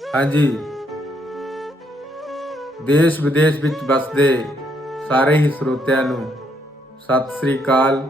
ਹਾਂਜੀ। ਦੇਸ਼ ਵਿਦੇਸ਼ ਵਿੱਚ ਵਸਦੇ ਸਾਰੇ ਹੀ ਸਰੋਤਿਆਂ ਨੂੰ ਸਤਿ ਸ੍ਰੀ ਅਕਾਲ।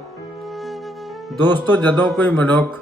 ਦੋਸਤੋ, ਜਦੋਂ ਕੋਈ ਮਨੁੱਖ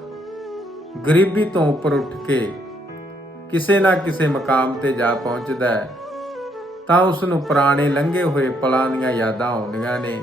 ਗਰੀਬੀ ਤੋਂ ਉੱਪਰ ਉੱਠ ਕੇ ਕਿਸੇ ਨਾ ਕਿਸੇ ਮਕਾਮ ਤੇ ਜਾ ਪਹੁੰਚਦਾ ਹੈ, ਤਾਂ ਉਸ ਨੂੰ ਪੁਰਾਣੇ ਲੰਘੇ ਹੋਏ ਪਲਾਂ ਦੀਆਂ ਯਾਦਾਂ ਆਉਂਦੀਆਂ ਨੇ।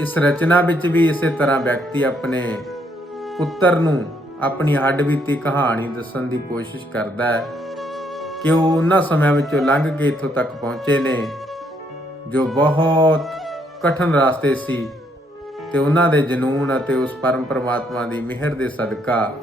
ਇਸ ਰਚਨਾ ਵਿੱਚ ਵੀ ਇਸੇ ਤਰ੍ਹਾਂ ਵਿਅਕਤੀ ਆਪਣੇ ਪੁੱਤਰ ਨੂੰ ਆਪਣੀ ਹੱਡਬੀਤੀ ਕਹਾਣੀ ਦੱਸਣ ਦੀ ਕੋਸ਼ਿਸ਼ ਕਰਦਾ ਹੈ। ਕਿ ਉਹ ਉਹਨਾਂ ਸਮਿਆਂ ਵਿੱਚੋਂ ਲੰਘ ਕੇ ਇੱਥੋਂ ਤੱਕ ਪਹੁੰਚੇ ਨੇ, ਜੋ ਬਹੁਤ ਕਠਿਨ ਰਸਤੇ ਸੀ ਤੇ ਉਹਨਾਂ ਦੇ ਜਨੂਨ ਅਤੇ ਉਸ ਪਰਮ ਪਰਮਾਤਮਾ ਦੀ ਮਿਹਰ ਦੇ ਸਦਕਾ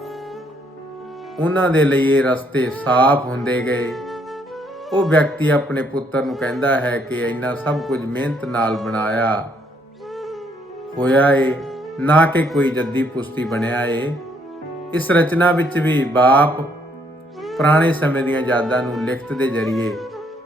ਉਹਨਾਂ ਦੇ ਲਈ ਇਹ ਰਸਤੇ ਸਾਫ਼ ਹੁੰਦੇ ਗਏ। ਉਹ ਵਿਅਕਤੀ ਆਪਣੇ ਪੁੱਤਰ ਨੂੰ ਕਹਿੰਦਾ ਹੈ ਕਿ ਇੰਨਾ ਸਭ ਕੁਝ ਮਿਹਨਤ ਨਾਲ ਬਣਾਇਆ ਹੋਇਆ ਏ, ਨਾ ਕਿ ਕੋਈ ਜੱਦੀ ਪੁਸਤੀ ਬਣਿਆ ਏ। ਇਸ ਰਚਨਾ ਵਿੱਚ ਵੀ ਬਾਪ ਪੁਰਾਣੇ ਸਮੇਂ ਦੀਆਂ ਯਾਦਾਂ ਨੂੰ ਲਿਖਤ ਦੇ ਜ਼ਰੀਏ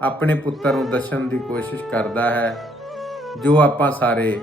ਆਪਣੇ ਪੁੱਤਰ ਨੂੰ ਦੱਸਣ ਦੀ ਕੋਸ਼ਿਸ਼ ਕਰਦਾ ਹੈ, ਜੋ ਆਪਾਂ ਸਾਰੇ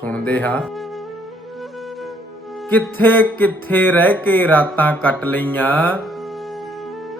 ਸੁਣਦੇ ਹਾਂ। ਕਿੱਥੇ ਕਿੱਥੇ ਰਹਿ ਕੇ ਰਾਤਾਂ ਕੱਟ ਲਈਆਂ,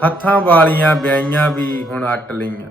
ਹੱਥਾਂ ਵਾਲੀਆਂ ਵਿਆਹੀਆਂ ਵੀ ਹੁਣ ਅਟ ਲਈਆਂ।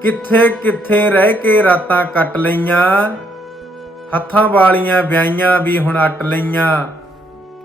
ਕਿੱਥੇ ਕਿੱਥੇ ਰਹਿ ਕੇ ਰਾਤਾਂ ਕੱਟ ਲਈਆਂ, ਹੱਥਾਂ ਵਾਲੀਆਂ ਵਿਆਹੀਆਂ ਵੀ ਹੁਣ ਅੱਟ ਲਈਆਂ।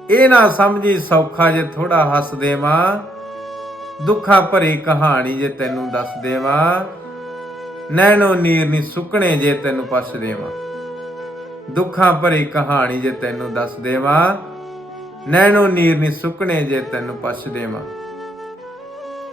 ਇਹ ਨਾ ਸਮਝੀ ਸੌਖਾ ਜੇ ਥੋੜਾ ਹੱਸ ਦੇਵਾਂ, ਦੁੱਖਾਂ ਭਰੀ ਕਹਾਣੀ ਜੇ ਤੈਨੂੰ ਦੱਸ ਦੇਵਾਂ, ਨੈਣੋ ਨੀਰ ਨੀ ਸੁੱਕਣੇ ਜੇ ਤੈਨੂੰ ਪਛ ਦੇਵਾਂ। ਦੁੱਖਾਂ ਭਰੀ ਕਹਾਣੀ ਜੇ ਤੈਨੂੰ ਦੱਸ ਦੇਵਾਂ, ਨੈਣੋ ਨੀਰ ਨੀ ਸੁੱਕਣੇ ਜੇ ਤੈਨੂੰ ਪਛ ਦੇਵਾਂ।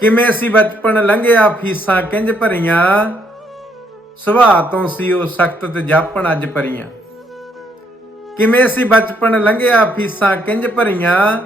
ਕਿਵੇਂ ਸੀ ਬਚਪਨ ਲੰਘਿਆ ਫੀਸਾਂ ਕਿੰਜ ਭਰੀਆਂ, ਸੁਭਾਅ ਤੋਂ ਸੀ ਉਹ ਸਖਤ ਤੇ ਜਾਪਣ ਅੱਜ ਭਰੀਆਂ। ਕਿਵੇਂ ਸੀ ਬਚਪਨ ਲੰਘਿਆ, ਫੀਸਾਂ ਕਿੰਜ ਭਰੀਆਂ?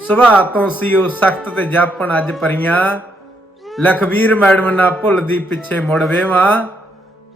ਸੁਭਾਅ ਤੋਂ ਸੀ ਉਹ ਸਖਤ ਤੇ ਜਾਪਣ ਅੱਜ ਭਰੀਆਂ। ਲਖਵੀਰ ਮੈਡਮ ਨਾ ਭੁੱਲਦੀ ਪਿੱਛੇ ਮੁੜ ਵੇਵਾਂ।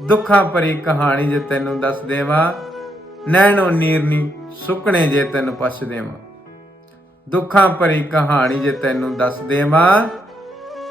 ਦੁੱਖਾਂ ਭਰੀ ਕਹਾਣੀ ਜੇ ਤੈਨੂੰ ਦੱਸ ਦੇਵਾਂ। ਨੈਣੋ ਨੀਰਨੀ ਸੁੱਕਣੇ ਜੇ ਤੈਨੂੰ ਪਛ ਦੇਵਾਂ। ਦੁੱਖਾਂ ਭਰੀ ਕਹਾਣੀ ਜੇ ਤੈਨੂੰ ਦੱਸ ਦੇਵਾਂ।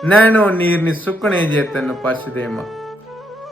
ਨੈਣੋ ਨੀਰਨੀ ਸੁੱਕਣੇ ਜੇ ਤੈਨੂੰ ਪਛ ਦੇਵਾਂ।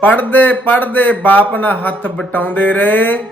ਪੜਦੇ ਪੜਦੇ ਬਾਪ ਨਾ ਹੱਥ ਬਟਾਉਂਦੇ ਰਹੇ।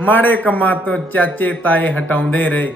ਮਾੜੇ ਕੰਮਾਂ ਤੋਂ ਚਾਚੇ ਤਾਏ ਹਟਾਉਂਦੇ ਰਹੇ।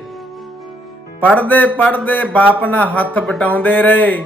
ਪੜਦੇ ਪੜਦੇ ਬਾਪ ਨਾ ਹੱਥ ਵਟਾਉਂਦੇ ਰਹੇ।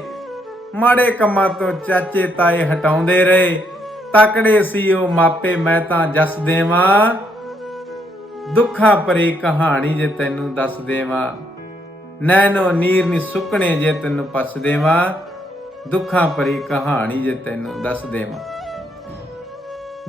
ਮਾੜੇ ਕੰਮਾਂ ਤੋਂ ਚਾਚੇ ਤਾਏ ਹਟਾਉਂਦੇ ਰਹੇ। ਤਕੜੇ ਸੀ ਉਹ ਮਾਪੇ, ਮੈਂ ਤਾਂ ਜਸ ਦੇਵਾਂ। ਦੁੱਖਾਂ ਭਰੀ ਕਹਾਣੀ ਜੇ ਤੈਨੂੰ ਦੱਸ ਦੇਵਾਂ। ਨੈਣੋ ਨੀਰ ਨੀ ਸੁੱਕਣੇ ਜੇ ਤੈਨੂੰ ਪਸ ਦੇਵਾਂ। ਦੁੱਖਾਂ ਭਰੀ ਕਹਾਣੀ ਜੇ ਤੈਨੂੰ ਦੱਸ ਦੇਵਾਂ।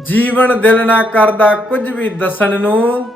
ਜੀਵਨ ਦਿਲ ਨਾ ਕਰਦਾ ਕੁਝ ਵੀ ਦੱਸਣ ਨੂੰ।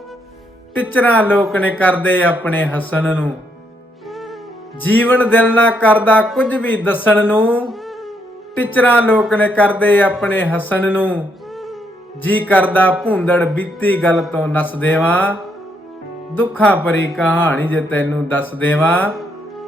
ਟਿਚਰਾਂ ਲੋਕ ਨੇ ਕਰਦੇ ਆਪਣੇ ਹਸਣ ਨੂੰ। ਜੀਵਨ ਦਿਲ ਨਾ ਕਰਦਾ ਕੁਝ ਵੀ ਦੱਸਣ ਨੂੰ। ਟਿਚਰਾਂ ਲੋਕ ਨੇ ਕਰਦੇ ਆਪਣੇ ਹੱਸਣ ਨੂੰ। ਜੀ ਕਰਦਾ ਭੁੰਦੜ ਬੀਤੀ ਗੱਲ ਤੋਂ ਨਸ ਦੇਵਾਂ। ਦੁੱਖਾਂ ਭਰੀ ਕਹਾਣੀ ਜੇ ਤੈਨੂੰ ਦੱਸ ਦੇਵਾਂ।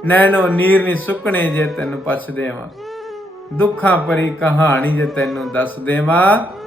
ਨੈਣੋ ਨੀਰ ਨੀ ਸੁੱਕਣੇ ਜੇ ਤੈਨੂੰ ਪਛ ਦੇਵਾਂ। ਦੁੱਖਾਂ ਭਰੀ ਕਹਾਣੀ ਜੇ ਤੈਨੂੰ ਦੱਸ ਦੇਵਾਂ।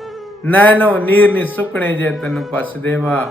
ਨੈਣੋ ਨੀਰ ਨੀ ਸੁੱਕਣੇ ਜੇ ਤੈਨੂੰ ਪਛ ਦੇਵਾਂ।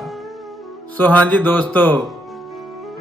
ਸੋ ਹਾਂਜੀ ਦੋਸਤੋ,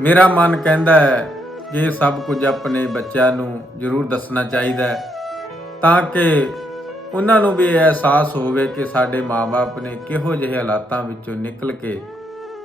ਮੇਰਾ ਮਨ ਕਹਿੰਦਾ ਹੈ ਕਿ ਇਹ ਸਭ ਕੁਝ ਆਪਣੇ ਬੱਚਿਆਂ ਨੂੰ ਜ਼ਰੂਰ ਦੱਸਣਾ ਚਾਹੀਦਾ ਹੈ, ਤਾਂ ਕਿ ਉਹਨਾਂ ਨੂੰ ਵੀ ਅਹਿਸਾਸ ਹੋਵੇ ਕਿ ਸਾਡੇ ਮਾਪੇ ਨੇ ਕਿਹੋ ਜਿਹੇ ਹਾਲਾਤਾਂ ਵਿੱਚੋਂ ਨਿਕਲ ਕੇ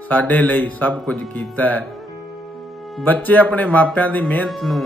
ਸਾਡੇ ਲਈ ਸਭ ਕੁਝ ਕੀਤਾ ਹੈ। ਬੱਚੇ ਆਪਣੇ ਮਾਪਿਆਂ ਦੀ ਮਿਹਨਤ ਨੂੰ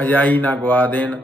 ਅਜਾਈ ਨਾ ਗਵਾ ਦੇਣ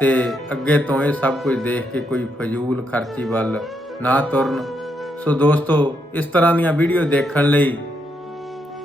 ਤੇ ਅੱਗੇ ਤੋਂ ਇਹ ਸਭ ਕੁਝ ਦੇਖ ਕੇ ਕੋਈ ਫਜ਼ੂਲ ਖਰਚੀ ਵੱਲ ਨਾ ਤੁਰਨ। ਸੋ ਦੋਸਤੋ, ਇਸ ਤਰ੍ਹਾਂ ਦੀਆਂ ਵੀਡੀਓ ਦੇਖਣ ਲਈ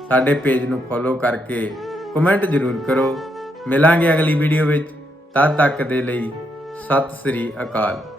ਸਾਡੇ ਪੇਜ ਨੂੰ ਫੋਲੋ ਕਰਕੇ ਕਮੈਂਟ ਜ਼ਰੂਰ ਕਰੋ। ਮਿਲਾਂਗੇ ਅਗਲੀ ਵੀਡੀਓ ਵਿੱਚ। ਤਦ ਤੱਕ ਦੇ ਲਈ ਸਤਿ ਸ੍ਰੀ ਅਕਾਲ।